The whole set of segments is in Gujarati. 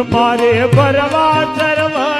મારે ભરવા સરવરિયાના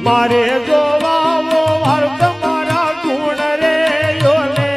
મારે જોવાવો મારો તમારા ગુણ રે યોલે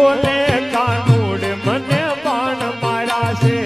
ઓલે કાનુડ મને બાણ મારા છે.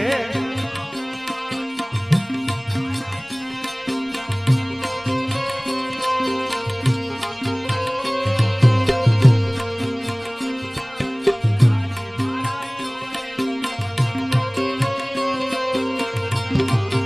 thank મારે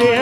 જોવાવો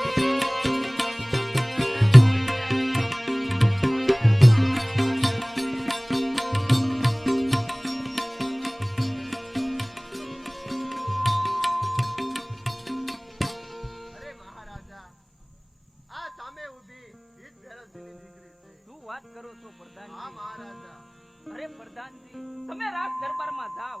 પ્રધાનજી તમે રાજ દરબારમાં જાઓ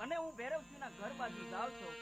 અને હું ભૈરવજીના ઘર બાજુ જાઉં છું.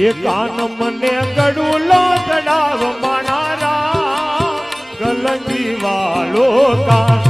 એ કાન મને ગડું લો ચડાવ માણારા. ગલંગી વાળો કાન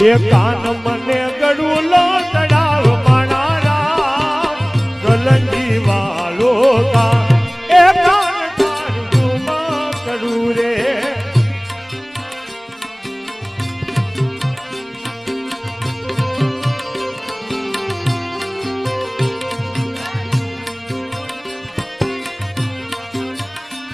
એ કાન મને ગડું લો.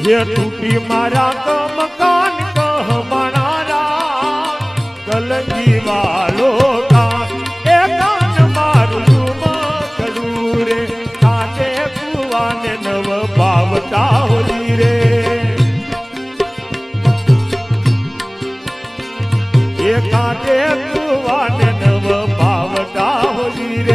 જે તૂટી મારા તો મકાન કહવા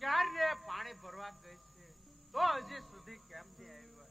ક્યારે પાણી ભરવા ગઈ છે? તો હજી સુધી કેમ નહીં આવી હોય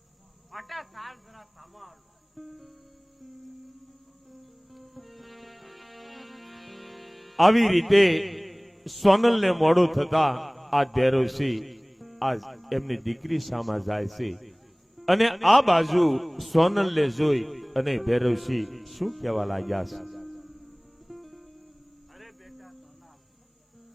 માટે સાર જરા સામો આવી રીતે સોનલને મોડું થતા આ દેરોસી આ એમની દીકરી સામા જાય છે. અને આ બાજુ સોનલને જોઈ અને ભૈરવસિંહ શું કહેવા લાગ્યા છે?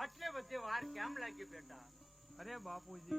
આટલે બધે વાર કેમ લાગી બેટા? અરે બાપુજી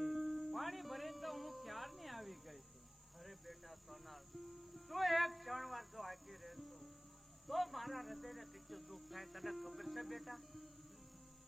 પાણી ભરે તો હું ક્યારની આવી ગઈ છું? અરે બેટા સોનાર તું એક ક્ષણ વાર જો આગી રહેશો. તો મારા હૃદયને કેટલું દુઃખ થાય તને ખબર છે બેટા?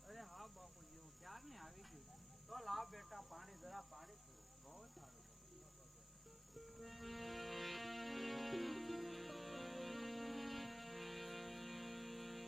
અરે હા બાપુજી હું ક્યારની આવી ગઈ તો લાવ બેટા પાણી જરા પાણી પીવું. બહુ સારું.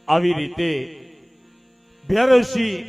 આવી રીતે ભૈરવસિંહ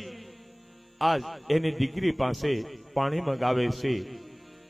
આજ એની દીકરી પાસે પાણી મંગાવે છે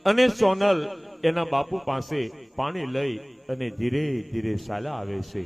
અને સોનલ એના બાપુ પાસે પાણી લઈ અને ધીરે ધીરે સાલા આવે છે.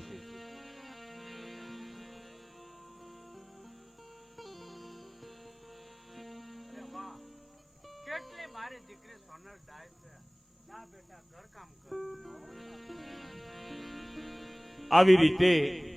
આવી વાહ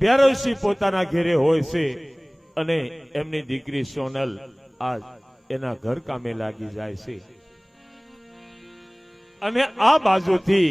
ભૈરવસિંહ પોતાના ઘેરે હોય છે અને એમની દીકરી સોનલ આ એના ઘર કામે લાગી જાય છે. અને આ બાજુથી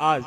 આજ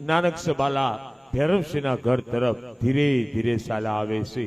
નાનક સબાલા ભૈરવસિંહના ઘર તરફ ધીરે ધીરે ચાલા આવે છે.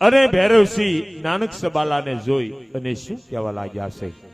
અને ભૈરવસિંહ નાનક સબાલાને જોઈ અને શું કહેવા લાગ્યા છે?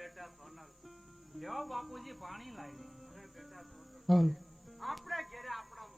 બેટા સોનલ. લ્યો બાપુજી પાણી લાવી. અરે બેટા સોનલ. આપણે ઘેરે આપણા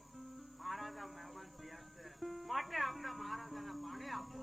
મહારાજા મહેમાન થયા છે. માટે આપણે મહારાજાના પાણી આપો.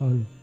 હા,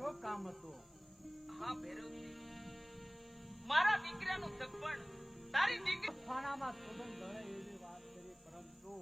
શું કામ હતું? હા ભૈરવજી મારા દીકરાનું સગપણ તારી દીકરી ખાનામાં સુગંધ ધરે એવી વાત કરી પરંતુ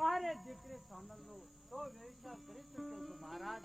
મારે દીકરી સોનલનો તો વ્યવસાય કરી શક્યો છું મહારાજ.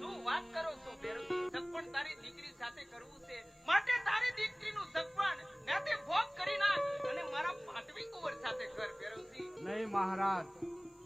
શું વાત કરો છો ભૈરવજી સગપણ તારી દીકરી સાથે કરવું છે. માટે તારી દીકરીનું સગપણ નાતે ભોગ કરી નાખ અને મારા પાટવી કુંવર સાથે કર ભૈરવજી. નહીં મહારાજ.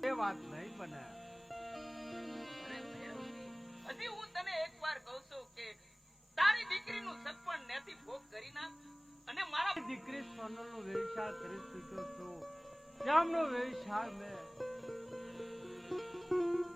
એ વાત નહીં બને. હજી હું તને એકવાર કહું છું કે તારી દીકરીનું સગપણ નેથી ભોગ કરી નાખ અને મારા દીકરી સોનલનો વ્યવસાય કરી શક્યો છું. જામનો વ્યવસાય મેં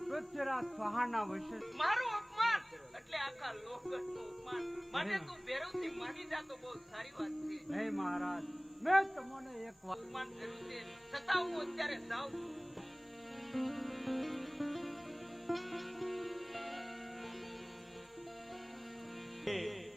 પૃથ્વીરાજ ચૌહાણના વશે મારું અપમાન! એટલે આખા લોકનું અપમાન. માટે તું ભૈરવસિંહ માની જા તો બહુ સારી વાત છે. નહીં મહારાજ મેં તમને એક વાત અપમાન કર્યું છે. છતાં હું અત્યારે જાઉં છું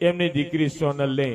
એમની દીકરી સોનલને